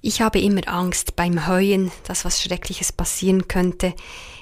Ich habe immer Angst beim Heuen, dass was Schreckliches passieren könnte.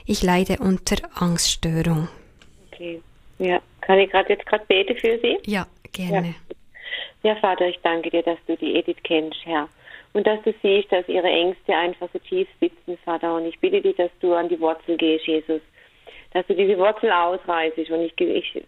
Ich leide unter Angststörung. Okay, ja. Kann ich gerade jetzt gerade beten für Sie? Ja, gerne. Ja. Ja, Vater, ich danke dir, dass du die Edith kennst, Herr. Und dass du siehst, dass ihre Ängste einfach so tief sitzen, Vater. Und ich bitte dich, dass du an die Wurzel gehst, Jesus. Dass du diese Wurzel ausreißt. Und ich, ich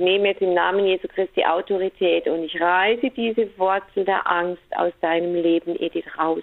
nehme jetzt im Namen Jesu Christi Autorität und ich reiße diese Wurzel der Angst aus deinem Leben, Edith, raus.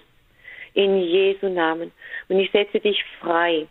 In Jesu Namen. Und ich setze dich frei.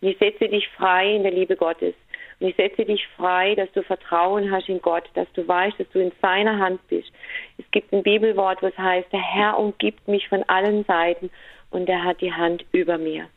Ich setze dich frei in der Liebe Gottes. Und ich setze dich frei, dass du Vertrauen hast in Gott, dass du weißt, dass du in seiner Hand bist. Es gibt ein Bibelwort, was heißt, der Herr umgibt mich von allen Seiten und er hat die Hand über mir.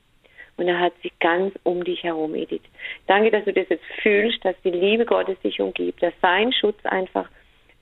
Und er hat sich ganz um dich herum, Edith. Danke, dass du das jetzt fühlst, dass die Liebe Gottes dich umgibt, dass sein Schutz einfach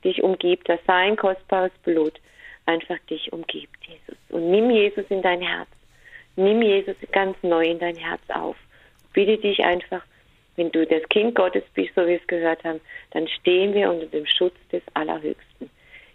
dich umgibt, dass sein kostbares Blut einfach dich umgibt, Jesus. Und nimm Jesus in dein Herz. Nimm Jesus ganz neu in dein Herz auf. Bitte dich einfach, wenn du das Kind Gottes bist, so wie wir es gehört haben, dann stehen wir unter dem Schutz des Allerhöchsten.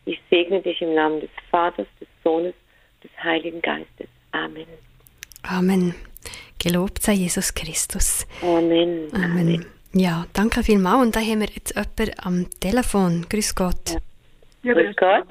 Ich segne dich im Namen des Vaters, des Sohnes, des Heiligen Geistes. Amen. Amen. Gelobt sei Jesus Christus. Amen. Amen. Amen. Ja, danke vielmals. Und da haben wir jetzt jemanden am Telefon. Grüß Gott. Ja. Ja, grüß Gott.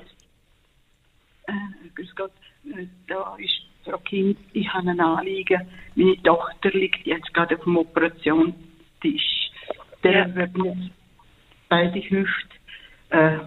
Äh, grüß Gott. Äh, da ist Frau Kind, ich habe ein Anliegen. Meine Tochter liegt jetzt gerade auf dem Operation Tisch. Der ja. wird jetzt beide Hüfte äh,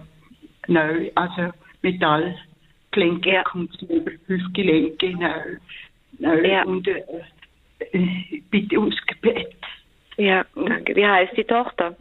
neu, also Metallgelenke ja. kommt über Hüftgelenke neu. neu ja. Und äh, äh, bitte ums Gebet. Ja, danke. Wie heißt die Tochter?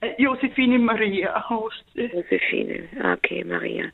Äh, Josephine Maria heißt Josephine, okay, Maria.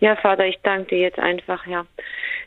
Ja, Vater, ich danke dir jetzt einfach, ja.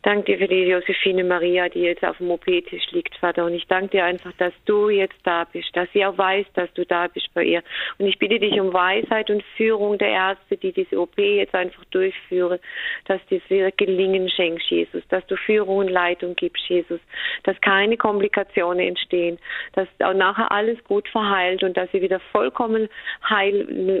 Danke dir für die Josephine Maria, die jetzt auf dem OP-Tisch liegt, Vater. Und ich danke dir einfach, dass du jetzt da bist, dass sie auch weiß, dass du da bist bei ihr. Und ich bitte dich um Weisheit und Führung der Ärzte, die diese OP jetzt einfach durchführen, dass das ihr Gelingen schenkst, Jesus, dass du Führung und Leitung gibst, Jesus, dass keine Komplikationen entstehen, dass auch nachher alles gut verheilt und dass sie wieder vollkommen heil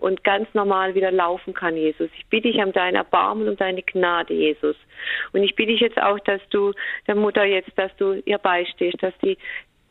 und ganz normal wieder laufen kann, Jesus. Ich bitte dich um dein Erbarmen und deine Gnade, Jesus. Und ich bitte dich jetzt auch, dass du der Mutter jetzt, dass du ihr beistehst, dass die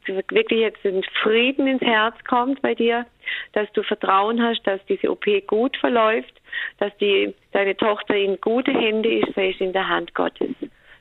wirklich jetzt in Frieden ins Herz kommt bei dir, dass du Vertrauen hast, dass diese OP gut verläuft, dass die, deine Tochter in gute Hände ist, sei es in der Hand Gottes,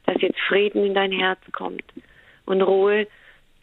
dass jetzt Frieden in dein Herz kommt und Ruhe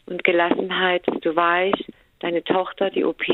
und Gelassenheit, dass du weißt, deine Tochter, die OP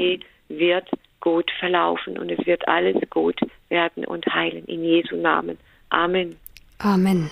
wird gut verlaufen und es wird alles gut werden und heilen. In Jesu Namen. Amen. Amen.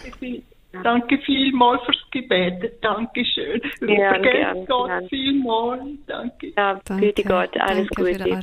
Danke vielmals fürs Gebet. Dankeschön. Ja, gern, Gott gern. vielmals. Danke. Ja, Danke. bitte Gott. Alles Danke Gute.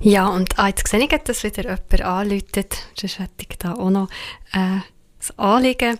Ja, und ah, jetzt sehe ich, dass wieder jemand anläutet. Sonst hätte ich da auch noch äh, das Anliegen.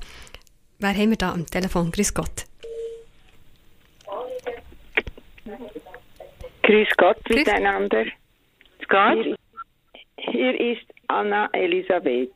Wer haben wir da am Telefon? Grüß Gott. Grüß Gott Grüß. miteinander. Hier, hier ist Anna Elisabeth.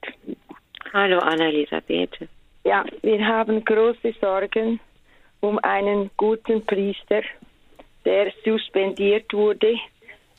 Hallo Anna Elisabeth. Ja, wir haben große Sorgen um einen guten Priester, der suspendiert wurde,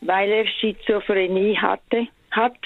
weil er Schizophrenie hatte, hat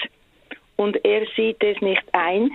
und er sieht es nicht ein,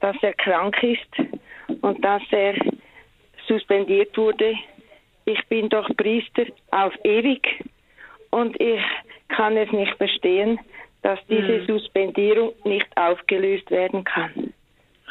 dass er krank ist und dass er suspendiert wurde. Ich bin doch Priester auf ewig und ich kann es nicht verstehen, dass diese hm. Suspendierung nicht aufgelöst werden kann.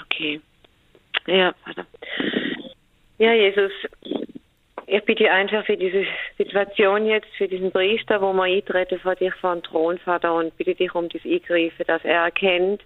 Okay. Ja, Vater. Ja, Jesus, ich bitte einfach für diese Situation jetzt, für diesen Priester, wo wir eintreten vor dich vor den Thron, Vater, und bitte dich um das Eingreifen, dass er erkennt,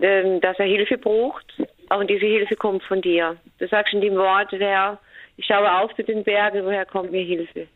ähm, dass er Hilfe braucht, und diese Hilfe kommt von dir. Du sagst in dem Wort, Herr, ich schaue auf zu den Bergen, woher kommt mir Hilfe?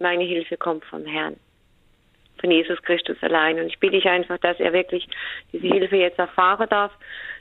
Meine Hilfe kommt vom Herrn, von Jesus Christus allein. Und ich bitte dich einfach, dass er wirklich diese Hilfe jetzt erfahren darf.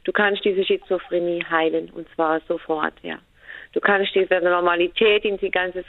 Du kannst diese Schizophrenie heilen, und zwar sofort, ja. Du kannst diese Normalität in sein ganzes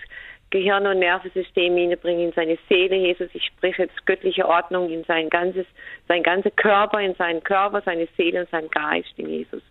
Gehirn und Nervensystem hineinbringen, in seine Seele, Jesus. Ich spreche jetzt göttliche Ordnung in sein ganzes, sein ganzer Körper, in seinen Körper, seine Seele und seinen Geist in Jesus.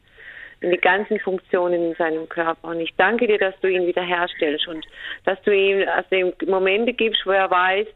In die ganzen Funktionen in seinem Körper. Und ich danke dir, dass du ihn wiederherstellst und dass du ihm aus dem Momente gibst, wo er weiß,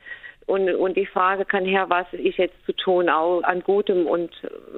und, und die Frage kann her, was ist jetzt zu tun, auch an gutem und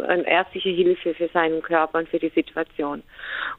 an ärztlicher Hilfe für seinen Körper und für die Situation.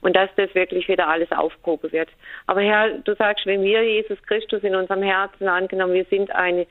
Und dass das wirklich wieder alles aufgehoben wird. Aber Herr, du sagst, wenn wir Jesus Christus in unserem Herzen angenommen, wir sind eine,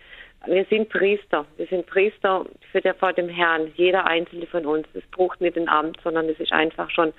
wir sind Priester. Wir sind Priester für der, vor dem Herrn, jeder einzelne von uns. Es braucht nicht ein Amt, sondern es ist einfach schon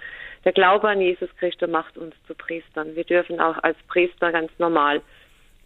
der Glaube an Jesus Christus macht uns zu Priestern. Wir dürfen auch als Priester ganz normal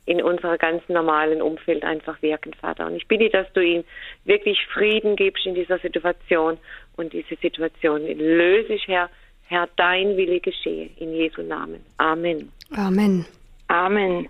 in unserer ganz normalen Umfeld einfach wirken, Vater. Und ich bitte, dass du ihm wirklich Frieden gibst in dieser Situation und diese Situation löse ich, Herr. Herr, dein Wille geschehe in Jesu Namen. Amen. Amen. Amen.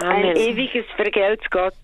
Amen. Ein ewiges Vergelt Gott.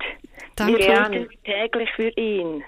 Danke. Wir beten täglich für ihn.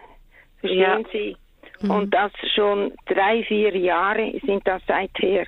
Verstehen ja. Sie? Mhm. Und das schon drei, vier Jahre sind das seither.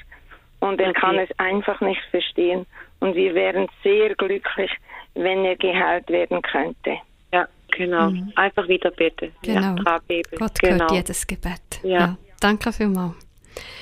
Und er okay. kann es einfach nicht verstehen. Und wir wären sehr glücklich, wenn er geheilt werden könnte. Ja, genau. Mhm. Einfach wieder beten. Genau. Ja, Gott genau. hört jedes Gebet. Ja. ja. Danke vielmals.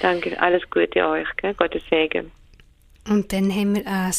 Danke, alles Gute euch. Gell? Gottes Segen. Und dann haben wir ein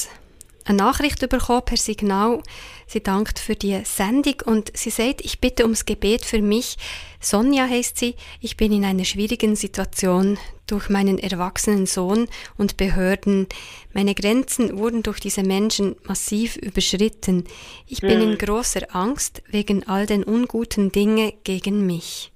eine Nachricht bekommen per Signal. Sie dankt für die Sendung und sie sagt, ich bitte ums Gebet für mich. Sonja heißt sie, ich bin in einer schwierigen Situation durch meinen erwachsenen Sohn und Behörden. Meine Grenzen wurden durch diese Menschen massiv überschritten. Ich bin hm. in großer Angst wegen all den unguten Dinge gegen mich.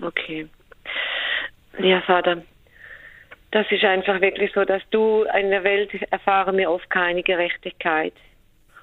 Okay. Ja, Vater, das ist einfach wirklich so, dass du in der Welt erfahren wir oft keine Gerechtigkeit.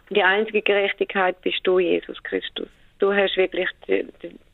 Und die einzige Gerechtigkeit bist du, Jesus Christus. Du hast wirklich die,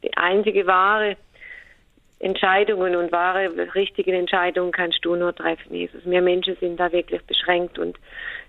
die einzige wahre Entscheidungen und wahre, richtige Entscheidungen kannst du nur treffen, Jesus. Wir Menschen sind da wirklich beschränkt und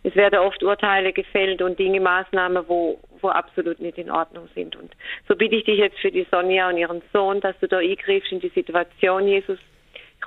es werden oft Urteile gefällt und Dinge, Maßnahmen, wo, wo absolut nicht in Ordnung sind. Und so bitte ich dich jetzt für die Sonja und ihren Sohn, dass du da eingreifst in die Situation, Jesus,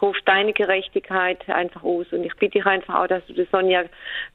rufe deine Gerechtigkeit einfach aus und ich bitte dich einfach auch, dass du der Sonja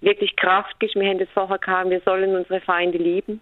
wirklich Kraft gibst. Wir haben das vorher gehabt, wir sollen unsere Feinde lieben.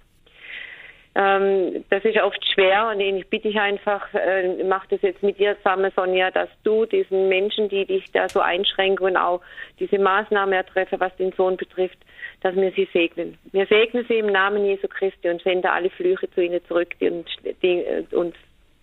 Ähm, das ist oft schwer und ich bitte dich einfach, äh, mach das jetzt mit dir zusammen, Sonja, dass du diesen Menschen, die dich da so einschränken und auch diese Maßnahmen ertreffen, was den Sohn betrifft, dass wir sie segnen. Wir segnen sie im Namen Jesu Christi und senden alle Flüche zu ihnen zurück und, die, und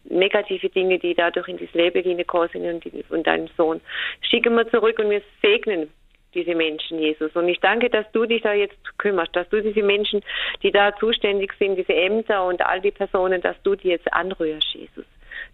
negative Dinge, die dadurch in das Leben hineingekommen sind und, und deinem Sohn. Schicken wir zurück und wir segnen diese Menschen, Jesus. Und ich danke, dass du dich da jetzt kümmerst, dass du diese Menschen, die da zuständig sind, diese Ämter und all die Personen, dass du die jetzt anrührst, Jesus.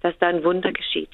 Dass da ein Wunder geschieht.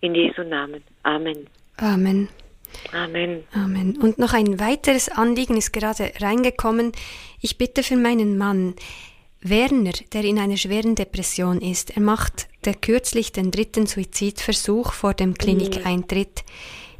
In Jesu Namen. Amen. Amen. Amen. Amen. Und noch ein weiteres Anliegen ist gerade reingekommen. Ich bitte für meinen Mann. Werner, der in einer schweren Depression ist, er macht der kürzlich den dritten Suizidversuch vor dem Klinikeintritt.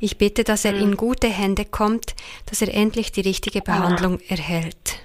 Ich bitte, dass er in gute Hände kommt, dass er endlich die richtige Behandlung erhält.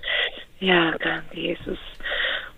Ja, danke, Jesus.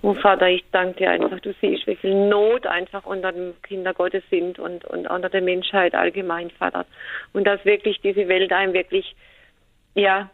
Und Vater, ich danke dir einfach, du siehst, wie viel Not einfach unter den Kinder Gottes sind und, und unter der Menschheit allgemein, Vater. Und dass wirklich diese Welt einem wirklich, ja,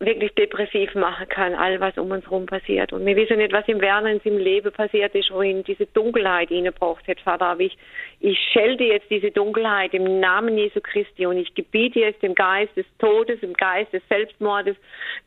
wirklich depressiv machen kann, all was um uns herum passiert. Und wir wissen nicht, was im Werner in seinem Leben passiert ist, wo ihn diese Dunkelheit hineingebracht hat, Vater. Aber ich, ich schelte jetzt diese Dunkelheit im Namen Jesu Christi und ich gebiete jetzt im Geist des Todes, im Geist des Selbstmordes,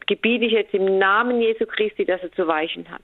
gebiete ich jetzt im Namen Jesu Christi, dass er zu weichen hat.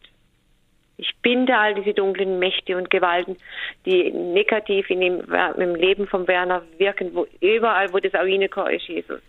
Ich binde all diese dunklen Mächte und Gewalten, die negativ in dem, im Leben von Werner wirken, wo, überall, wo das reingekommen ist, Jesus.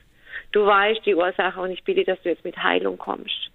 Du weißt die Ursache und ich bitte, dass du jetzt mit Heilung kommst.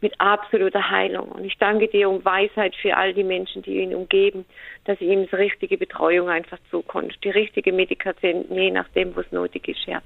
Mit absoluter Heilung. Und ich danke dir um Weisheit für all die Menschen, die ihn umgeben, dass ihm die richtige Betreuung einfach zukommt. Die richtige Medikation, je nachdem, was nötig ist, Herr.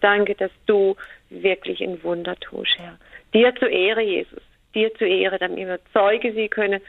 Danke, dass du wirklich ein Wunder tust, Herr. Dir zur Ehre, Jesus. Dir zur Ehre, damit wir Zeuge sie können,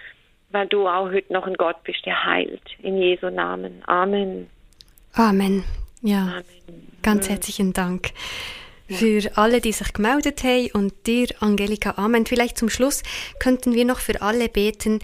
weil du auch heute noch ein Gott bist, der heilt. In Jesu Namen. Amen. Amen. Ja. Amen. Ganz herzlichen Dank für alle, die sich gemeldet haben und dir, Angelika Amen. Vielleicht zum Schluss könnten wir noch für alle beten.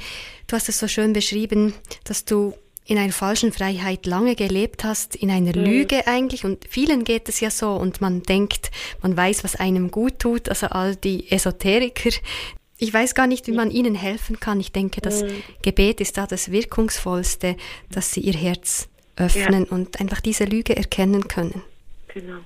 Du hast es so schön beschrieben, dass du in einer falschen Freiheit lange gelebt hast, in einer mhm. Lüge eigentlich. Und vielen geht es ja so und man denkt, man weiß, was einem gut tut. Also all die Esoteriker. Ich weiß gar nicht, wie man ihnen helfen kann. Ich denke, das mhm. Gebet ist da das Wirkungsvollste, dass sie ihr Herz öffnen ja. und einfach diese Lüge erkennen können. Genau.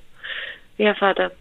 Ja, Vater.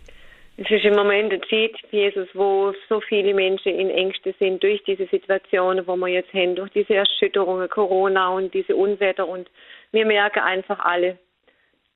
Es ist im Moment eine Zeit, Jesus, wo so viele Menschen in Ängste sind durch diese Situationen, wo wir jetzt haben, durch diese Erschütterungen, Corona und diese Unwetter. Und wir merken einfach alle,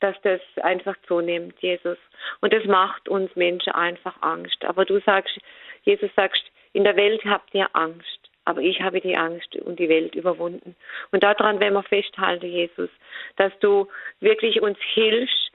dass das einfach zunimmt, Jesus. Und das macht uns Menschen einfach Angst. Aber du sagst, Jesus sagst, in der Welt habt ihr Angst. Aber ich habe die Angst und die Welt überwunden. Und daran werden wir festhalten, Jesus, dass du wirklich uns hilfst,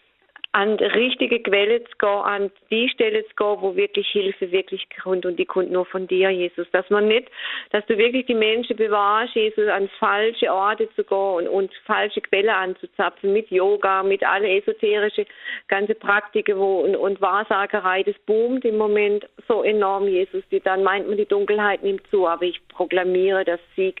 an die richtige Quelle zu gehen, an die Stelle zu gehen, wo wirklich Hilfe wirklich kommt und die kommt nur von dir, Jesus. Dass man nicht, dass du wirklich die Menschen bewahrst, Jesus, an falsche Orte zu gehen und, und falsche Quelle anzuzapfen mit Yoga, mit alle esoterische ganze Praktiken wo, und, und Wahrsagerei. Das boomt im Moment so enorm, Jesus. Die, dann meint man, die Dunkelheit nimmt zu, aber ich proklamiere das Sieg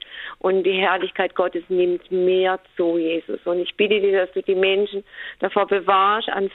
und die Herrlichkeit Gottes nimmt mehr zu, Jesus. Und ich bitte dir, dass du die Menschen davor bewahrst, an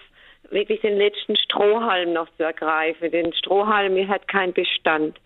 wirklich den letzten Strohhalm noch zu ergreifen. Den Strohhalm hat keinen Bestand.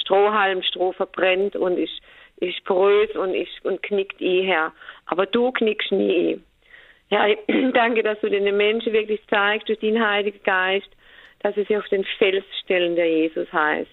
Strohhalm, Stroh verbrennt und ist, ist porös und, ist, und knickt eh her. Aber du knickst nie. Ja, ich danke, dass du den Menschen wirklich zeigst durch den Heiligen Geist, dass sie sich auf den Fels stellen, der Jesus heißt.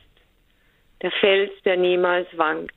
Der Fels, der niemals wankt.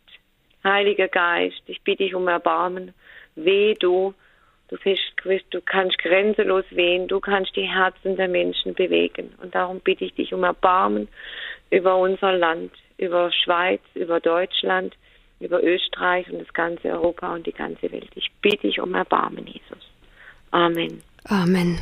Heiliger Geist, ich bitte dich um Erbarmen. Weh du, Du, bist, du kannst grenzenlos wehen, du kannst die Herzen der Menschen bewegen. Und darum bitte ich dich um Erbarmen über unser Land, über Schweiz, über Deutschland, über Österreich und das ganze Europa und die ganze Welt. Ich bitte dich um Erbarmen, Jesus. Amen. Amen.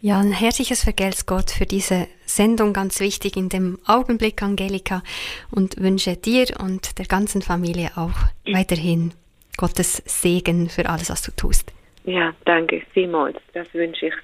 Ja, ein herzliches Vergelt's Gott für diese Sendung, ganz wichtig in dem Augenblick, Angelika, und wünsche dir und der ganzen Familie auch weiterhin Gottes Segen für alles, was du tust. Ja, danke vielmals. Das wünsche ich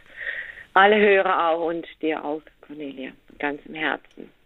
alle Hörer auch und dir auch, Cornelia, ganz im Herzen.